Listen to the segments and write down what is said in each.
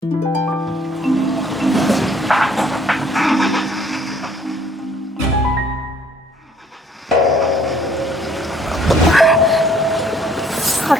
ขอ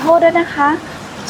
โทษด้วยนะคะ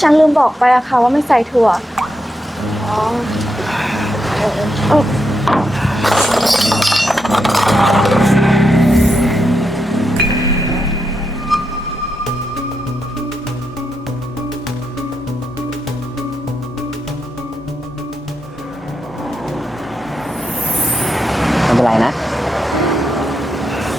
ฉันลืมบอกไปอะค่ะว่าไม่ใส่ถั่วไม่เป็น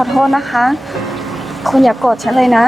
อโทษนะคะ คุณอย่ากโกรธฉันเลยนะ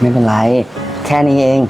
ไม่เป็นไร แค่นี้เอง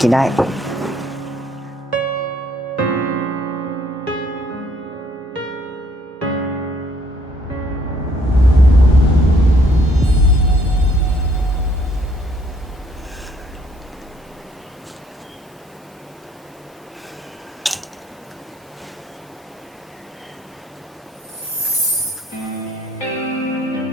กินได้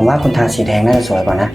ผมว่าคุณทาสีแดงน่าจะสวยกว่านะ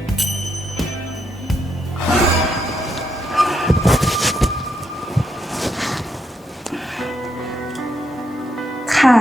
ค่ะ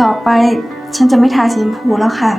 ต่อไปฉันจะไม่ทาสีชมพูแล้วค่ะ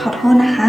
ขอโทษนะคะ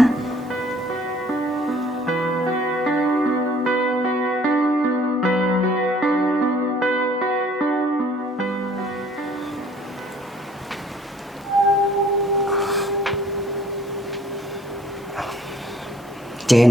เจน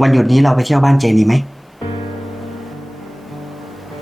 วันหยุดนี้เราไปเที่ยวบ้านเจนดีไหม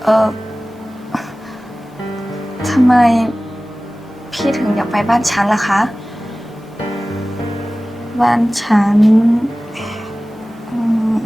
เออทำไมพี่ถึงอยากไปบ้านฉันล่ะคะ บ้านฉันอืม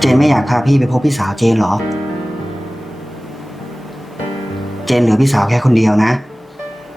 เจนไม่อยากพาพี่ไปพบพี่สาวเจนเหรอ เจนเหลือพี่สาวแค่คนเดียวนะ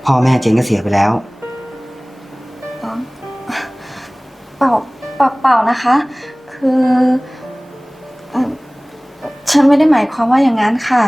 พ่อแม่เจนก็เสียไปแล้ว ล่านะคะ คือเอ่อฉันไม่ได้หมายความว่าอย่างนั้นค่ะ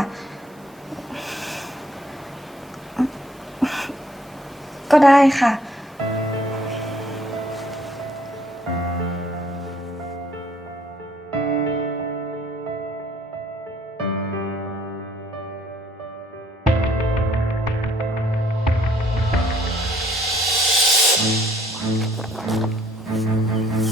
ก็ได้ค่ะ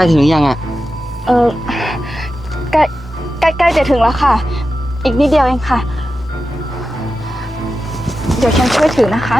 ล้ถึงหรือยังอะเออใกล้ใกล้ใกล้จะถึงแล้วค่ะ อีกนิดเดียวเองค่ะ เดี๋ยวฉันช่วยถือนะคะ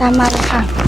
ตามมาเลยค่ะ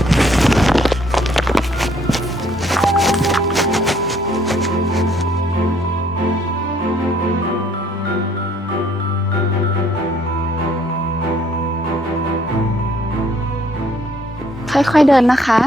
ค่อยๆเดินนะคะ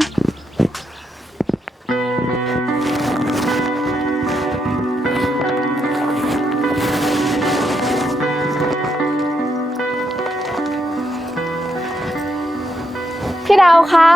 พี่ดาวคะ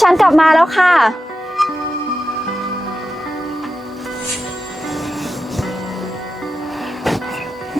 ฉันกลับมาแล้วค่ะ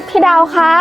พี่ดาวคะ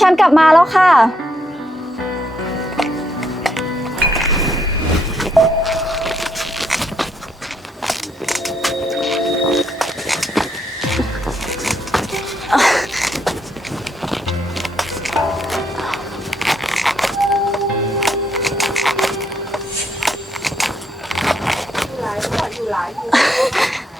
ฉันกลับมาแล้วค่ะ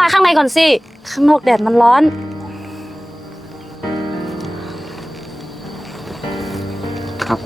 มาข้างในก่อนสิ ข้างนอกแดดมันร้อน ครับ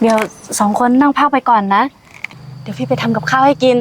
เดี๋ยวสองคนนั่งพักไปก่อนนะ เดี๋ยวพี่ไปทำกับข้าวให้กิน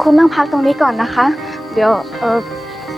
คุณนั่งพักตรงนี้ก่อนนะคะ เดี๋ยวเออ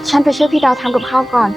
ฉันไปช่วยพี่ดาวทำกับข้าวก่อน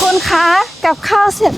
คุณคะ กับข้าวเสร็จ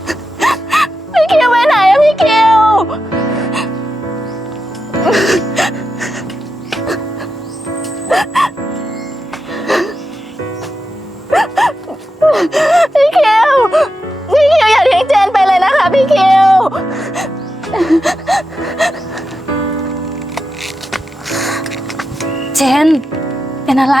เป็นอะไร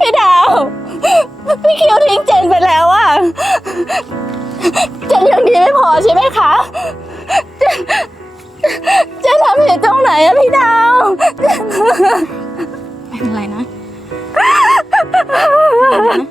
พี่ดาว พี่คิวทิ้งเจนไปแล้วอะเจนยังดีไม่พอใช่ไหมคะ เจนเจนทำผิดตรงไหนอะพี่ดาวไม่เป็นไรนะนี่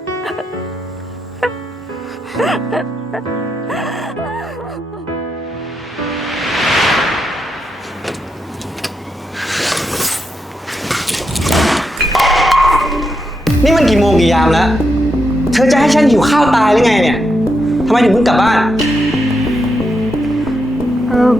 มันกี่โมงกี่ยามแล้ว เธอจะให้ฉันหิวข้าวตายหรือไงเนี่ยทำไมถึงเพิ่งกลับบ้าน เออ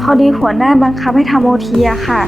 พอดีหัวหน้าบังคับให้ทำโอทีอะค่ะ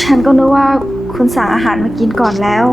ฉันก็นึกว่าคุณสั่งอาหารมากินก่อนแล้ว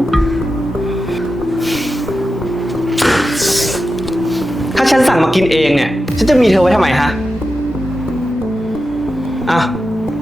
ถ้าฉันสั่งมากินเองเนี่ย ฉันจะมีเธอไว้ทำไมฮะอะ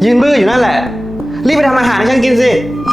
ยืนบื้ออยู่นั่นแหละ รีบไปทำอาหารให้ฉันกินสิ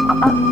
ค่ะโอ้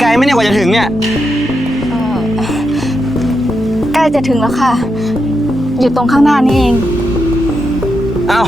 ไกลไหมเนี่ยกว่าจะถึงเนี่ย ใกล้จะถึงแล้วค่ะ อยู่ตรงข้างหน้านี่เอง เอ้า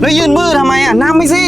แล้วยืนบื้อทำไมอะนั่งไม่สิ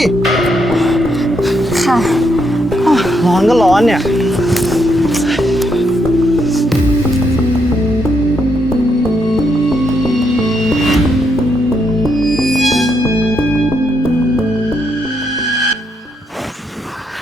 ค่ะ ร้อนก็ร้อนเนี่ย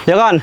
เดี๋ยวก่อน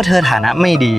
ว่าเธอฐานะไม่ดี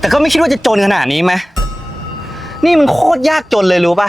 แต่ก็ไม่คิดว่าจะจนขนาดนี้ไหมนี่มันโคตรยากจนเลยรู้ปะ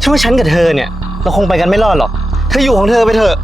ฉันว่าฉันกับเธอเนี่ย เราคงไปกันไม่รอดหรอก เธออยู่ของเธอไปเถอะ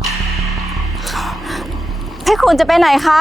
พี่ขุนจะไปไหนคะ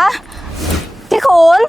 พี่ขุน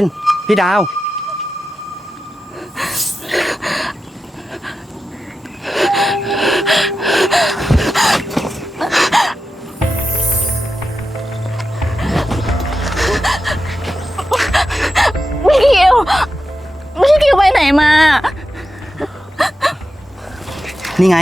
น พี่ดาว พี่คิวพี่คิวไปไหนมา นี่ไง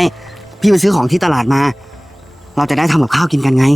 พี่ไปซื้อของที่ตลาดมา เราจะได้ทำกับข้าวกินกันไง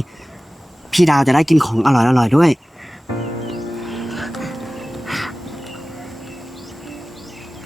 พี่ดาวจะได้กินของอร่อยๆด้วย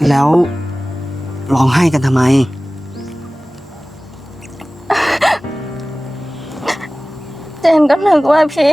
แล้วร้องไห้กันทำไม เจนก็นึกว่าพี่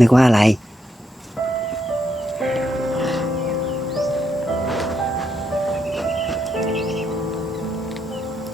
นึกว่าอะไร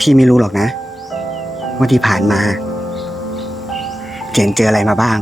พี่ไม่รู้หรอกนะ ว่าที่ผ่านมา เจนเจออะไรมาบ้าง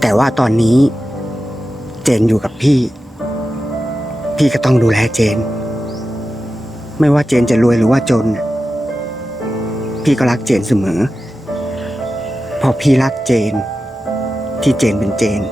แต่ว่าตอนนี้ เจนอยู่กับพี่ พี่ก็ต้องดูแลเจน ไม่ว่าเจนจะรวยหรือว่าจน พี่ก็รักเจนเสมอพราะพี่รักเจน ที่เจนเป็นเจน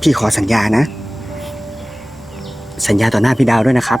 พี่ขอสัญญานะ สัญญาต่อหน้าพี่ดาวด้วยนะครับ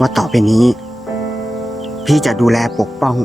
ว่าต่อไปนี้ พี่จะดูแลปกป้อง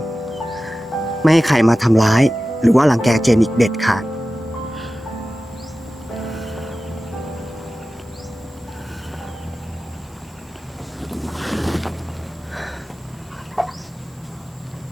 ไม่ให้ใครมาทำร้าย หรือว่ารังแกเจนอีกเด็ดขาด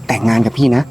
แต่งงานกับพี่นะ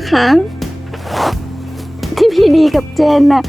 นะคะ ที่พี่ดีกับเจนน่ะ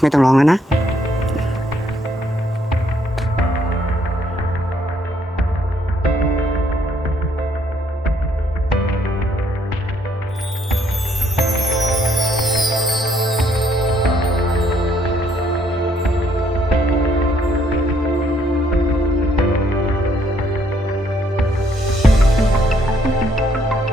ไม่ต้องร้องแล้วนะ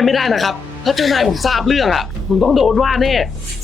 ไปไม่ได้นะครับ ถ้าเจ้านายผมทราบเรื่องอะ ผมต้องโดนว่าแน่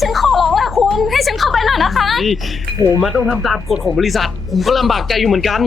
ฉันขอร้องแหละคุณ ให้ฉันเข้าไปหน่อยนะคะ นี่โหมันต้องทำตามกฎของบริษัท ผมก็ลำบากใจอยู่เหมือนกัน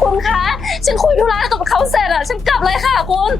คุณคะ ฉันคุยธุระกับเขาเสร็จอะฉันกลับเลยค่ะคุณ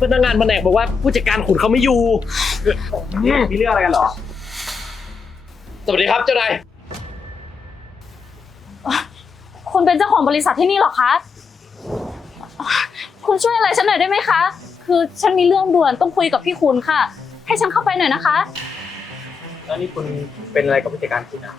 พนักงานแผนกบอกว่าผู้จัดการขุนเขาไม่อยู่ มีเรื่องอะไรกันเหรอ สวัสดีครับเจ้านาย คุณเป็นเจ้าของบริษัทที่นี่เหรอคะ คุณช่วยอะไรฉันหน่อยได้ไหมคะ คือฉันมีเรื่องด่วนต้องคุยกับพี่คุณค่ะ ให้ฉันเข้าไปหน่อยนะคะ แล้วนี่คุณเป็นอะไรกับผู้จัดการคุณนะ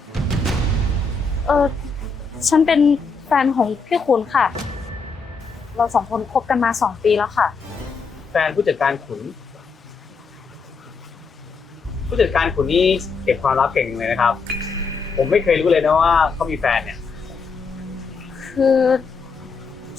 เออฉันเป็นแฟนของพี่คุณค่ะ เราสองคนคบกันมาสองปีแล้วค่ะ แฟนผู้จัดการขุนผู้จัดการขุนนี่เก็บความลับเก่งเลยนะครับ ผมไม่เคยรู้เลยนะว่าเขามีแฟนเนี่ย คือ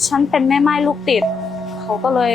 ฉันเป็นแม่ไม้ลูกติด เขาก็เลย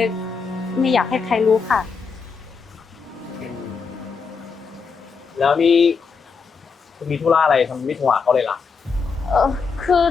ไม่อยากให้ใครรู้ค่ะ แล้วนี่คุณมีธุระอะไรทำไมไม่โทรหาเขาเลยล่ะ เออคือ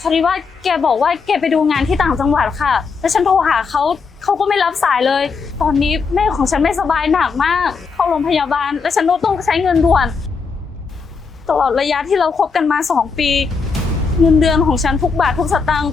พอดีว่าแกบอกว่าแกไปดูงานที่ต่างจังหวัดค่ะ แล้วฉันโทรหาเขาเขาก็ไม่รับสายเลย ตอนนี้แม่ของฉันไม่สบายหนักมาก เข้าโรงพยาบาล และฉันต้องใช้เงินด่วน ตลอดระยะที่เราคบกันมาสองปี เงินเดือนของฉันทุกบาททุกสตางค์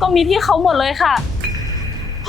ก็มีที่เขาหมดเลยค่ะ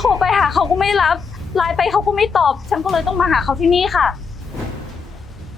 โทรไปหาเขาก็ไม่รับไลน์ไปเขาก็ไม่ตอบ ฉันก็เลยต้องมาหาเขาที่นี่ค่ะ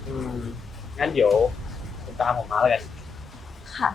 อืมงั้นเดี๋ยวคุณตามผมมาแล้วกัน ค่ะ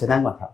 จะนั่งก่อนครับ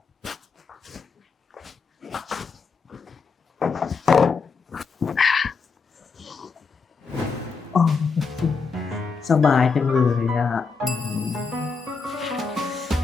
สบายจังเลยอะอืม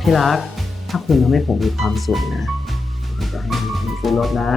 พี่รัก ถ้าคุณทำให้ผมมีความสุขนะผมจะให้คุณซื้อรถนะ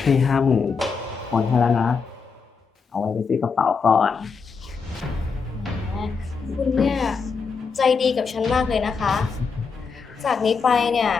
ให้ห้าหมื่นโอนให้แล้วนะ เอาไว้ไปซื้อกระเป๋าก่อน คุณเนี่ยใจดีกับฉันมากเลยนะคะ จากนี้ไปเนี่ย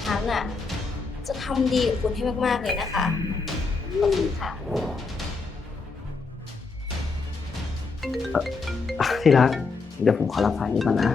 ฉันอะจะทำดีกับคุณให้มากๆเลยนะคะ ขอบคุณค่ะ ที่รัก เดี๋ยวผมขอรับสายนี้ก่อนนะ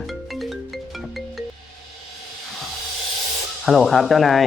ฮัลโหลครับเจ้านาย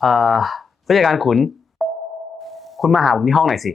เอ่อผู้จัดการขุน คุณมาหาผมที่ห้องหน่อยสิ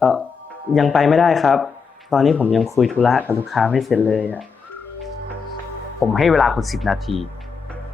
เออยังไปไม่ได้ครับ ตอนนี้ผมยังคุยธุระกับลูกค้าไม่เสร็จเลยอะผมให้เวลาคุณสิบนาที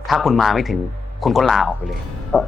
ถ้าคุณมาไม่ถึง คุณก็ลาออกไปเลย เอ่อ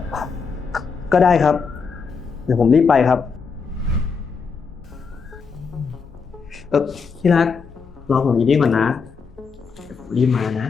ก็ได้ครับ เดี๋ยวผมรีบไปครับ เออที่รักรอผมอีกนิดก่อนนะเดี๋ยวผมรีบมานะ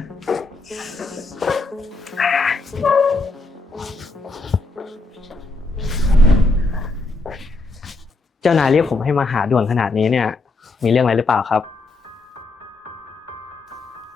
เจ้านายเรียกผมให้มาหาด่วนขนาดนี้เนี่ย มีเรื่องอะไรหรือเปล่าครับ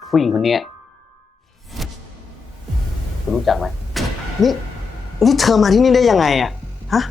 ผู้หญิงคนเนี้ยคุณรู้จักไหมนี่นี่เธอมาที่นี่ได้ยังไงอะฮะ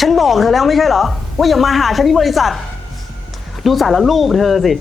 ฉันบอกเธอแล้วไม่ใช่เหรอ ว่าอย่ามาหาฉันที่บริษัท ดูสารรูปเธอสิ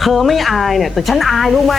เธอไม่อายเนี่ย แต่ฉันอายรู้ไหม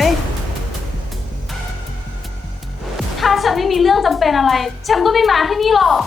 ถ้าฉันไม่มีเรื่องจำเป็นอะไร ฉันก็ไม่มาที่นี่หรอก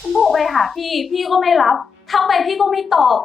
ฉันโทรไปหาพี่ พี่ก็ไม่รับ ทักไปพี่ก็ไม่ตอบ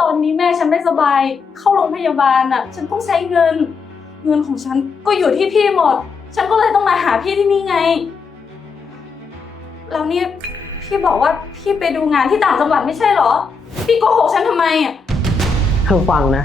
ตอนนี้แม่ฉันไม่สบาย เข้าโรงพยาบาลอะ ฉันต้องใช้เงิน เงินของฉันก็อยู่ที่พี่หมด ฉันก็เลยต้องมาหาพี่ที่นี่ไง แล้วเนี่ยพี่บอกว่าพี่ไปดูงานที่ต่างจังหวัดไม่ใช่เหรอ พี่โกหกฉันทำไมอะ เธอฟังนะ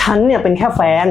ฉันเนี่ยเป็นแค่แฟน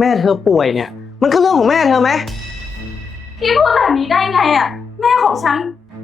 แม่เธอป่วยเนี่ย มันก็เรื่องของแม่เธอไหม พี่พูดแบบนี้ได้ไงอะ แม่ของฉัน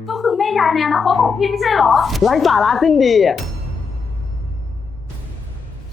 ก็คือแม่ยายในอนาคตของพี่ไม่ใช่เหรอ ไร้สาระสิ้นดีอะ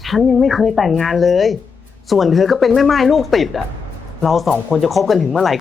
ฉันยังไม่เคยแต่งงานเลย ส่วนเธอก็เป็นแม่ไม้ลูกติดอะ เราสองคนจะคบกันถึงเมื่อไหร่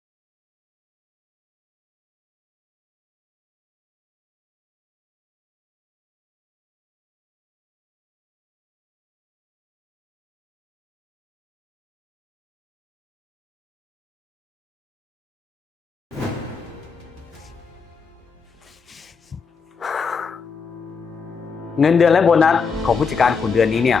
เงินเดือนและโบนัสของผู้จัดการขุนเดือนนี้เนี่ย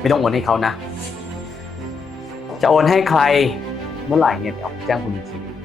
ไม่ต้องโอนให้เขานะ จะโอนให้ใครเมื่อไหร่เนี่ยเดี๋ยวแจ้งคุณอีกทีนึง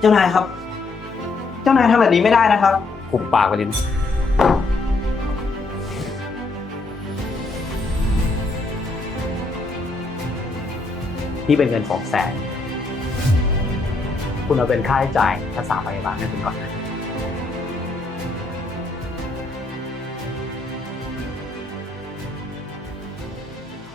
เจ้านายครับ เจ้านายทำแบบนี้ไม่ได้นะครับหุบปากไปดินนี่เป็นเงินสองแสนคุณเอาเป็นค่าใช้จ่ายรักษาพยาบาลให้คุณก่อนนะ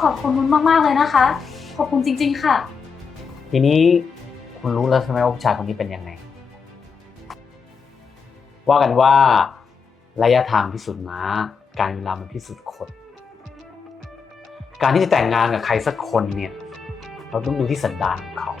ขอบคุณคุณมากๆเลยนะคะ ขอบคุณจริง ๆ ค่ะ ทีนี้คุณรู้แล้วใช่ไหมว่าผู้ชายคนนี้เป็นยังไง ว่ากันว่าระยะทางพิสูจน์ม้า การเวลามันพิสูจน์คน การที่จะแต่งงานกับใครสักคนเนี่ย เราต้องดูที่สันดานของเขา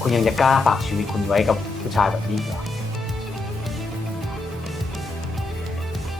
คุณยังจะกล้าฝากชีวิตคุณไว้กับผู้ชายแบบนี้เหรอ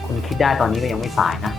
คุณคิดได้ตอนนี้ก็ยังไม่สายนะ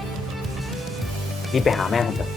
รีบไปหาแม่ผมเถอะ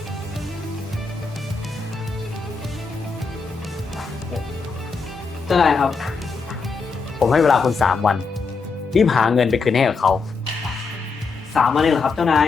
เจ้านายครับ ผมให้เวลาคุณสามวัน รีบหาเงินไปคืนให้กับเขา สามวันเองเหรอครับ เจ้านาย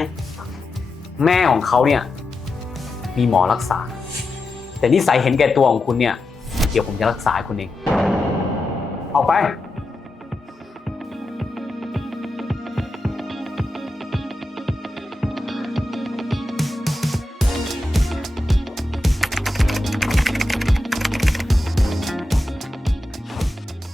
แม่ของเขาเนี่ย มีหมอรักษา แต่นิสัยเห็นแก่ตัวของคุณเนี่ย เดี๋ยวผมจะรักษาให้คุณเอง ออกไปค